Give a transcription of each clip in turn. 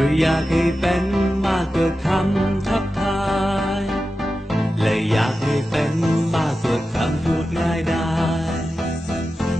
รืออยากให้เป็นมากกว่าคำทักทาย และอยากให้เป็นมากกว่าคำพูดง่ายได้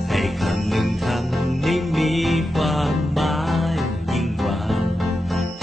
ให้คำหนึ่งคำนี้มีความหมายยิ่งกว่า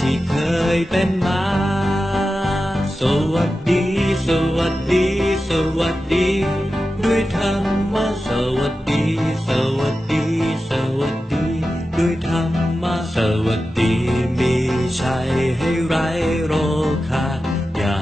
ที่เคยเป็นมา สวัสดี สวัสดี สวัสดี ด้วยธรรมะสวัสดี สวัสดี สวัสดี ด้วยธรรมะสวัสดี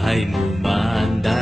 ให้หมู่มารใด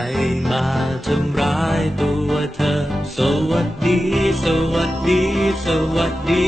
มาทำร้ายตัวเธอ สวัสดี สวัสดี สวัสดี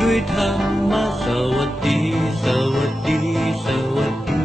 ด้วยธรรมะสวัสดี สวัสดี สวัสดี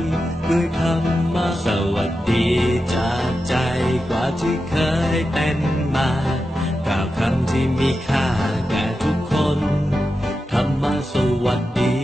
ด้วยธรรมะสวัสดีจากใจกว่าที่เคยเป็นมากล่าวคำที่มีค่าแก่ทุกคน ธรรมะสวัสดี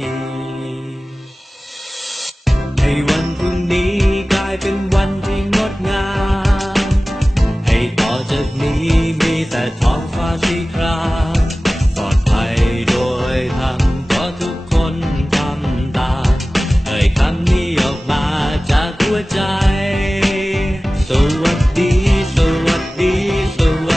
แต่